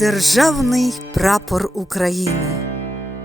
Державний прапор України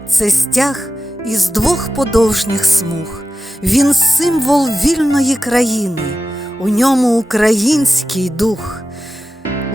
це стяг із двох подовжніх смуг. Він символ вільної країни, у ньому український дух.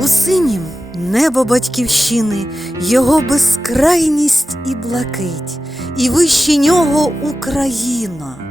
У синім небо батьківщини, його безкрайність і блакить, і вище нього Україна.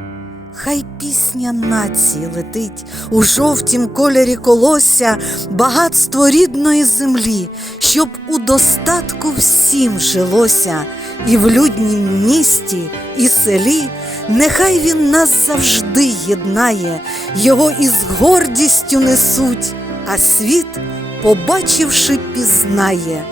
Хай пісня нації летить у жовтім кольорі колося, багатство рідної землі, щоб у достатку всім жилося, і в люднім місті, і селі, нехай він нас завжди єднає, його із гордістю несуть, а світ, побачивши, пізнає,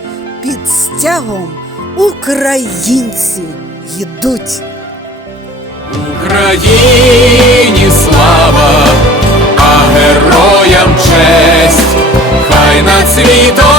під стягом українці йдуть. Україні світом